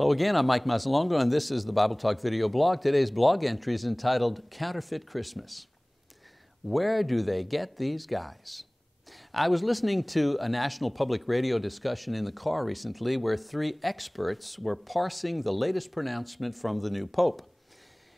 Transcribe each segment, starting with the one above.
Hello again, I'm Mike Mazzalongo and this is the Bible Talk video blog. Today's blog entry is entitled Counterfeit Christmas. Where do they get these guys? I was listening to a national public radio discussion in the car recently where three experts were parsing the latest pronouncement from the new Pope.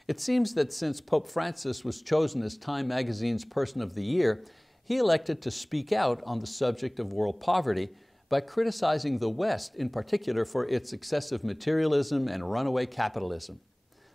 It seems that since Pope Francis was chosen as Time magazine's Person of the Year, he elected to speak out on the subject of world poverty by criticizing the West in particular for its excessive materialism and runaway capitalism.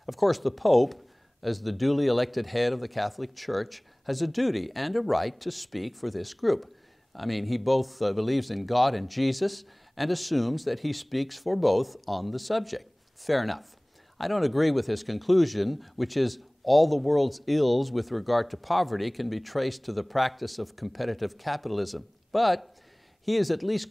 Of course, the Pope, as the duly elected head of the Catholic Church, has a duty and a right to speak for this group. I mean, he both uh, believes in God and Jesus and assumes that he speaks for both on the subject. Fair enough. I don't agree with his conclusion, which is all the world's ills with regard to poverty can be traced to the practice of competitive capitalism. But he is at least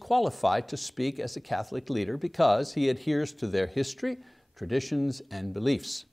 qualified to speak as a Catholic leader because he adheres to their history, traditions, and beliefs.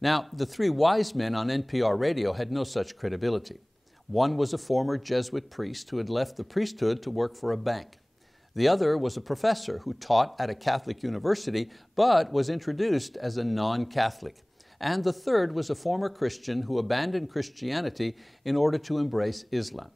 Now, the three wise men on NPR radio had no such credibility. One was a former Jesuit priest who had left the priesthood to work for a bank. The other was a professor who taught at a Catholic university but was introduced as a non-Catholic. And the third was a former Christian who abandoned Christianity in order to embrace Islam.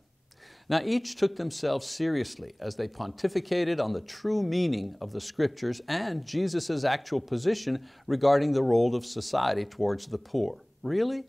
Now each took themselves seriously as they pontificated on the true meaning of the scriptures and Jesus' actual position regarding the role of society towards the poor. Really?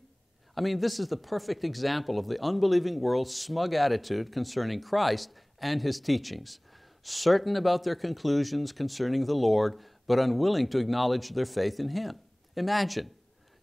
I mean, this is the perfect example of the unbelieving world's smug attitude concerning Christ and His teachings. Certain about their conclusions concerning the Lord, but unwilling to acknowledge their faith in Him. Imagine,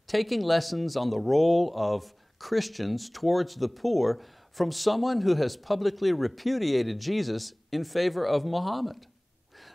taking lessons on the role of Christians towards the poor from someone who has publicly repudiated Jesus in favor of Muhammad.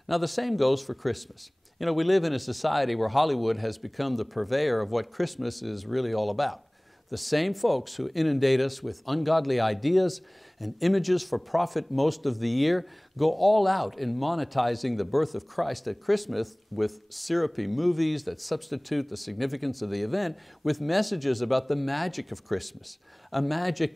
Now the same goes for Christmas. You know, we live in a society where Hollywood has become the purveyor of what Christmas is really all about the same folks who inundate us with ungodly ideas and images for profit most of the year go all out in monetizing the birth of Christ at Christmas with syrupy movies that substitute the significance of the event with messages about the magic of Christmas, a magic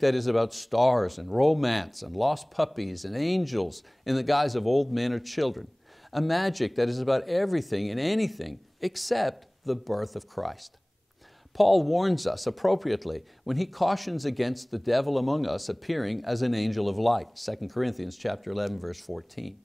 that is about stars and romance and lost puppies and angels in the guise of old men or children, a magic that is about everything and anything except the birth of Christ. Paul warns us appropriately when he cautions against the devil among us appearing as an angel of light, 2 Corinthians chapter 11, verse 14.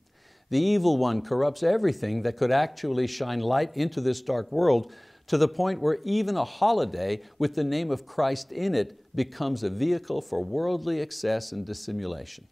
The evil one corrupts everything that could actually shine light into this dark world to the point where even a holiday with the name of Christ in it becomes a vehicle for worldly excess and dissimulation.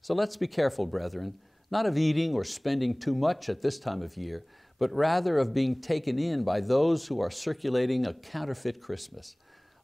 So let's be careful, brethren, not of eating or spending too much at this time of year, but rather of being taken in by those who are circulating a counterfeit Christmas.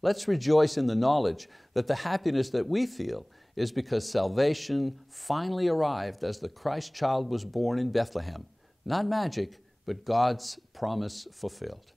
Let's rejoice in the knowledge that the happiness that we feel is because salvation finally arrived as the Christ child was born in Bethlehem. Not magic, but God's promise fulfilled.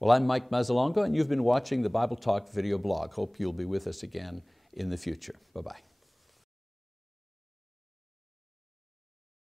Well, I'm Mike Mazzalongo and you've been watching the Bible Talk video blog. Hope you'll be with us again in the future. Bye-bye.